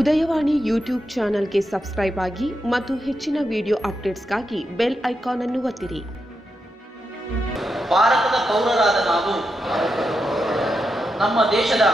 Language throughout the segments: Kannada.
ಉದಯವಾಣಿ ಯೂಟ್ಯೂಬ್ ಚಾನೆಲ್ಗೆ ಸಬ್ಸ್ಕ್ರೈಬ್ ಆಗಿ ಮತ್ತು ಹೆಚ್ಚಿನ ವಿಡಿಯೋ ಅಪ್ಡೇಟ್ಸ್ಗಾಗಿ ಬೆಲ್ ಐಕಾನ್ ಅನ್ನು ಒತ್ತಿರಿ. ಭಾರತದ ಪೌರರಾದ ನಾವು ನಮ್ಮ ದೇಶದ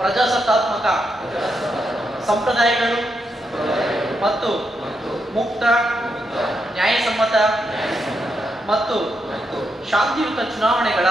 ಪ್ರಜಾಸತ್ತಾತ್ಮಕ ಸಂಪ್ರದಾಯಗಳು ಮತ್ತು ಮುಕ್ತ, ನ್ಯಾಯಸಮ್ಮತ ಮತ್ತು ಶಾಂತಿಯುತ ಚುನಾವಣೆಗಳ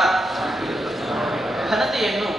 ಘನತೆಯನ್ನು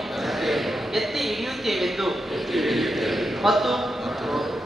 ಎತ್ತಿ ಹಿಡಿಯುತ್ತೇವೆಂದು ಮತ್ತು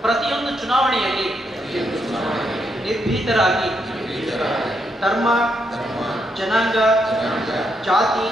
ಪ್ರತಿಯೊಂದು ಚುನಾವಣೆಯಲ್ಲಿ ನಿರ್ಭೀತರಾಗಿ ಧರ್ಮ ಜನಾಂಗ ಜಾತಿ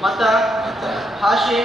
ಮತ ಭಾಷೆ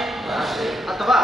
ಅಥವಾ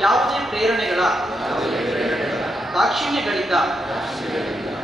ಯಾವುದೇ ಪ್ರೇರಣೆಗಳ ದಾಕ್ಷಿಣ್ಯಗಳಿಂದ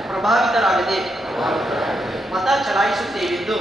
ಪ್ರಭಾವಿತರಾಗದೆ ಮತ ಚಲಾಯಿಸುತ್ತೇವೆಂದು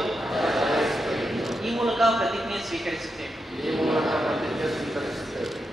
ಈ ಮೂಲಕ ಪ್ರತಿಜ್ಞೆ ಸ್ವೀಕರಿಸುತ್ತೇವೆ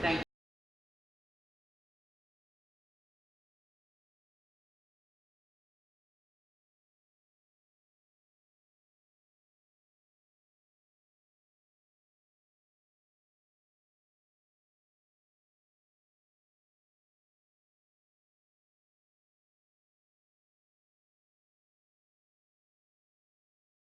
thank you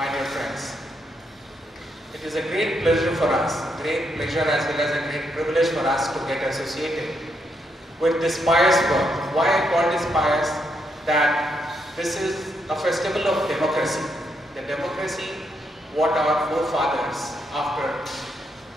my dear friends. It is a great pleasure for us, great pleasure as well as a great privilege for us to get associated with this pious work. Why I call this pious? That this is a festival of democracy. The democracy, what our forefathers, after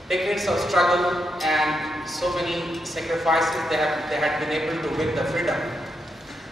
decades of struggle and so many sacrifices, they, have, they had been able to win the freedom.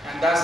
And thus,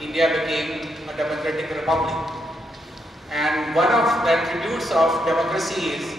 India became a democratic republic. And one of the attributes of democracy is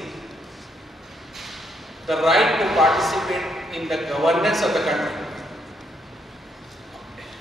the right to participate in the governance of the country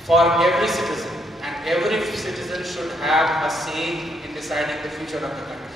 for every citizen. And every citizen should have a say in deciding the future of the country.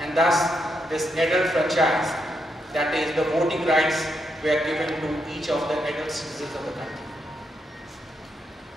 And thus, this adult franchise, that is the voting rights, were given to each of the adult citizens of the country.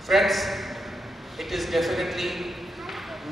Friends, it is definitely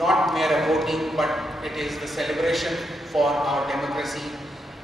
not mere voting, but it is the celebration for our democracy.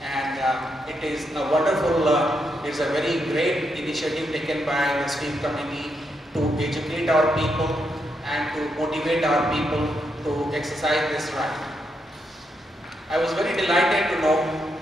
And uh, it is a wonderful, uh, it's a very great initiative taken by the sweep committee to educate our people and to motivate our people to exercise this right. I was very delighted to know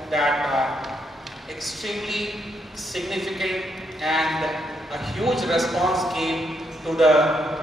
that uh, extremely significant and a huge response came to the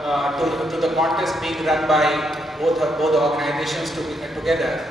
uh, to, to the contest being run by both both organizations to, together,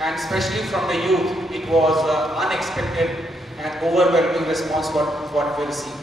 and especially from the youth, it was uh, unexpected and overwhelming response what what we received.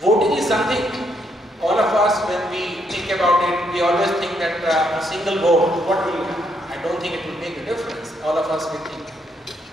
Voting is something all of us, when we think about it, we always think that uh, a single vote, what will? I don't think it will make a difference. All of us will think.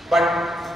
But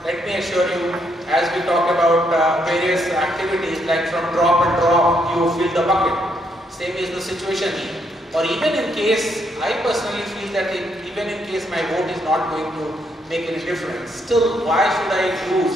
let me assure you, as we talk about uh, various activities like from drop and drop, you fill the bucket. Same is the situation here. Or even in case, I personally feel that in, even in case my vote is not going to make any difference, still why should I lose?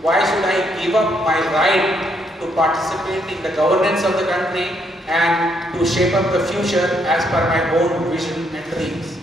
Why should I give up my right to participate in the governance of the country and to shape up the future as per my own vision and dreams?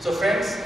So friends,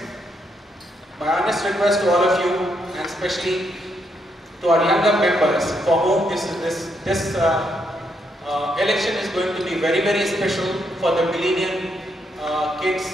my honest request to all of you, and especially to our younger members, for whom this this this uh, uh, election is going to be very very special for the millennium uh, kids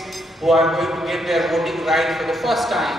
who are going to get their voting right for the first time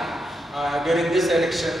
uh, during this election.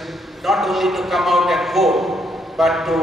Not only to come out and vote, but to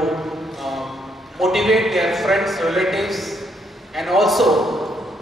uh, motivate their friends, relatives, and also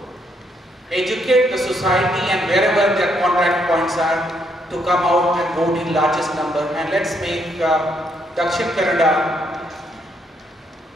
educate the society and wherever their contact points are to come out and vote in largest number and let's make uh, Dakshin Kannada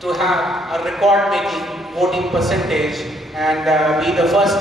to have a record making voting percentage and uh, be the first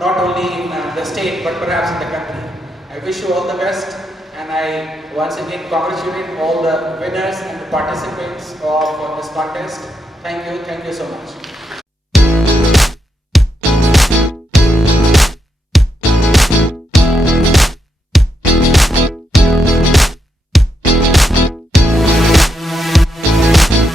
not only in uh, the state but perhaps in the country. I wish you all the best and I once again congratulate all the winners and the participants of this contest. Thank you, thank you so much.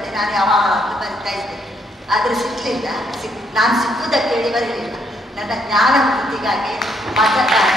ನೋಡಿ ನಾನು ಯಾವಾಗಲೂ ಬರಿತಾ ಇದ್ದೆ. ಆದರೆ ಸಿಕ್ಕಲಿಲ್ಲ ಸಿಕ್ ನಾನು ಸಿಕ್ಕುವುದಕ್ಕೆ ಬರಲಿಲ್ಲ. ನನ್ನ ಜ್ಞಾನ ವೃದ್ಧಿಗಾಗಿ ಮತದಾನ.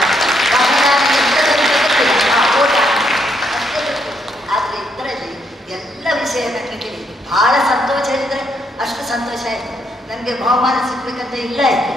ಆದರೆ ಇದರಲ್ಲಿ ಎಲ್ಲ ವಿಷಯ ನನಗೆ ತಿಳಿಯಿತು ಬಹಳ ಸಂತೋಷ ಇದ್ದರೆ ಅಷ್ಟು ಸಂತೋಷ ಆಯಿತು ನನಗೆ ಬಹುಮಾನ ಸಿಕ್ಕಬೇಕಂತ ಇಲ್ಲ ಇತ್ತು.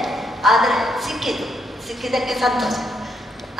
ಆದರೆ ಸಿಕ್ಕಿತು. ಸಿಕ್ಕಿದ್ದಕ್ಕೆ ಸಂತೋಷ.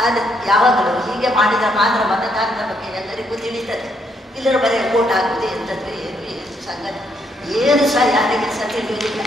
ಆದರೆ ಯಾವಾಗಲೂ ಹೀಗೆ ಮಾಡಿದರೆ ಮಾತ್ರ ಮತದಾನದ ಬಗ್ಗೆ ಎಲ್ಲರಿಗೂ ತಿಳಿತದೆ. ಇಲ್ಲರೂ ಬರೀ ಓಟ್ ಏನು ಏನು ಸಂಗತಿ. ಏನು ಸಹ ಯಾರಿಗೆ ಸಹ ತಿಳಿಯುವುದಿಲ್ಲ.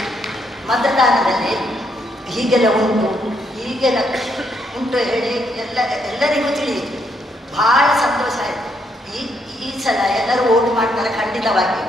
ಮತದಾನದಲ್ಲಿ ಹೀಗೆಲ್ಲ ಉಂಟು ಹೀಗೆಲ್ಲ ಉಂಟು ಹೇಳಿ ಎಲ್ಲ, ಎಲ್ಲರಿಗೂ ತಿಳಿಯಿತು ಭಾಳ ಸಂತೋಷ ಆಯಿತು. ಈ ಈ ಸಲ ಎಲ್ಲರೂ ಓಟ್ ಮಾಡ್ತಾರೆ ಖಂಡಿತವಾಗಿ.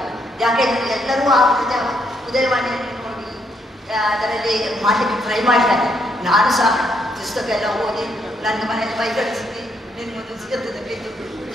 ಯಾಕೆಂದರೆ ಎಲ್ಲರೂ ಆ ಪ್ರಜಾ ಉದಯವಾಣಿಯನ್ನು ನೋಡಿ ಅದರಲ್ಲಿ ಮಾಡಲಿಕ್ಕೆ ಟ್ರೈ ಮಾಡಿದ್ದಾರೆ. ನಾನು ಸಹ ಪುಸ್ತಕ ಎಲ್ಲ ಓದಿ, ನನ್ನ ಮನೆಯಲ್ಲಿ ಬೈಗಳಿಸಿದ್ದೆ ನಿನ್ನ ಮುಂದೆ ಸಿಗುತ್ತದೆ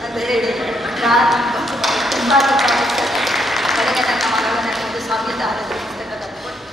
ಅಂತ ಹೇಳಿ ನಾನು ತುಂಬ ಕಡೆಗೆ ನನ್ನ ಮಗಳನ್ನ ಒಂದು ಸಂವಿಧಾನದ ಪುಸ್ತಕ ತಂದುಕೊಂಡು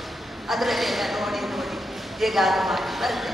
ಅದರಲ್ಲಿ ಎಲ್ಲ ನೋಡಿ ನೋಡಿ ಹೇಗಾದರೂ ಮಾಡಿ ಬರುತ್ತೆ.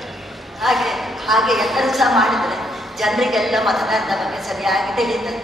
ಹಾಗೆ ಹಾಗೆ ಎಲ್ಲರೂ ಸಹ ಮಾಡಿದರೆ ಜನರಿಗೆಲ್ಲ ಮತದಾನದ ಬಗ್ಗೆ ಸರಿಯಾಗಿ ತಿಳಿಯುತ್ತದೆ.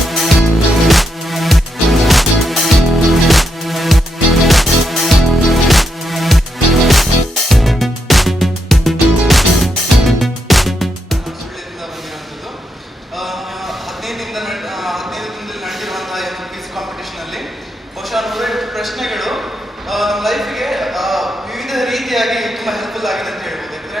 ರೀತಿಯಾಗಿ ತುಂಬ ಹೆಲ್ಪ್ಫುಲ್ ಆಗಿದೆ ಅಂತ ಹೇಳ್ಬೋದು. ಯಾಕಂದರೆ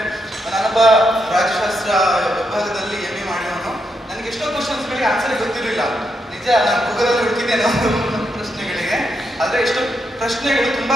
ನಾನೊಬ್ಬ ರಾಜ್ಯಶಾಸ್ತ್ರ ವಿಭಾಗದಲ್ಲಿ ಎಂ ಎ ಮಾಡಿರೋನು. ನನಗೆ ಎಷ್ಟೋ ಕ್ವಶನ್ಸ್ಗಳಿಗೆ ಆನ್ಸರ್ ಗೊತ್ತಿರಲಿಲ್ಲ. ನಿಜ, ನಾನು ಗೂಗಲಲ್ಲಿ ಹುಡುಕಿದ್ದೇನೆ ಪ್ರಶ್ನೆಗಳಿಗೆ. ಆದರೆ ಎಷ್ಟೋ ಪ್ರಶ್ನೆಗಳು ತುಂಬ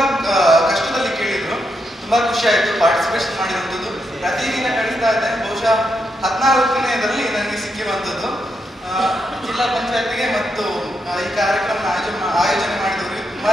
ಕಷ್ಟದಲ್ಲಿ ಕೇಳಿದ್ರು. ತುಂಬ ಖುಷಿ ಆಯ್ತು ಪಾರ್ಟಿಸಿಪೇಷನ್ ಮಾಡಿರುವಂಥದ್ದು. ಪ್ರತಿದಿನ ನಡೀತಾ ಇದ್ದೇನೆ ಬಹುಶಃ ಹದಿನಾಲ್ಕನೇದರಲ್ಲಿ ನನಗೆ ಸಿಕ್ಕಿರುವಂಥದ್ದು. ಜಿಲ್ಲಾ ಪಂಚಾಯತ್ಗೆ ಮತ್ತು ಈ ಕಾರ್ಯಕ್ರಮ ಆಯೋಜನೆ ಆಯೋಜನೆ ಮಾಡಿದವರಿಗೆ ತುಂಬಾ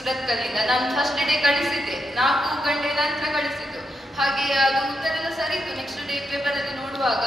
ಸುರತ್ಕಲ್ಲಿಂದ ನಾನು ಫಸ್ಟ್ ಡೇ ಕಳಿಸಿದ್ದೆ. ನಾಲ್ಕು ಗಂಟೆ ನಂತರ ಕಳಿಸಿದ್ದು. ಹಾಗೆ ಅದು ಉತ್ತರ ಎಲ್ಲ ಸರಿ ಇತ್ತು ನೆಕ್ಸ್ಟ್ ಡೇ ಪೇಪರಲ್ಲಿ ನೋಡುವಾಗ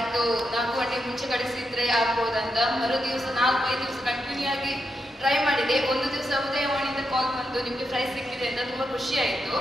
ಇದು ನಾಲ್ಕು ಗಂಟೆ ಮುಂಚೆ ಕಳಿಸಿದ್ರೆ ಆಗ್ಬೋದಂತ ಮರು ದಿವಸ ನಾಲ್ಕು ಐದು ದಿವಸ ಕಂಟಿನ್ಯೂ ಆಗಿ ಟ್ರೈ ಮಾಡಿದೆ. ಒಂದು ದಿವಸ ಉದಯವಾಣಿಯಿಂದ ಕಾಲ್ ಬಂತು ನಿಮಗೆ ಪ್ರೈಸ್ ಸಿಕ್ಕಿದೆ ಅಂತ ತುಂಬ ಖುಷಿ ಆಯಿತು.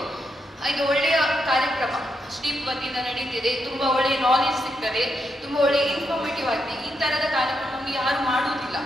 ಹಾಗೆ ಒಳ್ಳೆಯ ಕಾರ್ಯಕ್ರಮ. ಸ್ಟೀಪ್ ವತಿಯಿಂದ ನಡೀತಿದೆ. ತುಂಬ ಒಳ್ಳೆಯ ನಾಲೆಜ್ ಸಿಗ್ತದೆ. ತುಂಬ ಒಳ್ಳೆಯ ಇನ್ಫಾರ್ಮೇಟಿವ್ ಆಗಿದೆ ಈ ಥರದ ಕಾರ್ಯಕ್ರಮವನ್ನು ಯಾರು ಮಾಡುವುದಿಲ್ಲ.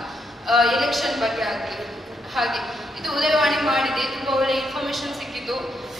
ಎಲೆಕ್ಷನ್ ಬಗ್ಗೆ ಆಗಲಿ. ಹಾಗೆ. ಉದಯವಾಣಿ ಮಾಡಿದೆ. ತುಂಬ ಒಳ್ಳೆ ಇನ್ಫಾರ್ಮೇಶನ್ ಸಿಕ್ಕಿತು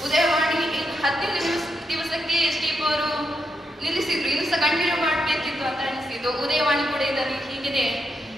ಉದಯವಾಣಿ ಹದಿನೈದು ದಿವಸ, ದಿವಸಕ್ಕೆ ಸ್ಟೀಪ್ ಅವರು ನಿಲ್ಲಿಸಿದ್ರು. ಇನ್ನು ಸಹ ಕಂಟಿನ್ಯೂ ಮಾಡಬೇಕಿತ್ತು ಅಂತ ಅನಿಸಿದ್ದು. ಉದಯವಾಣಿ ಕೂಡ ಇದನ್ನು ಹೀಗಿದೆ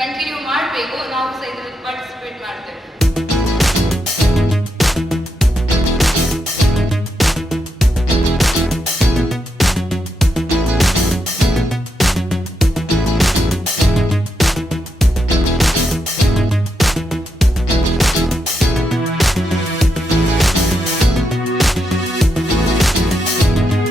ಕಂಟಿನ್ಯೂ ಮಾಡಬೇಕು. ನಾವು ಸಹ ಇದರಲ್ಲಿ ಪಾರ್ಟಿಸಿಪೇಟ್ ಮಾಡ್ತೇವೆ.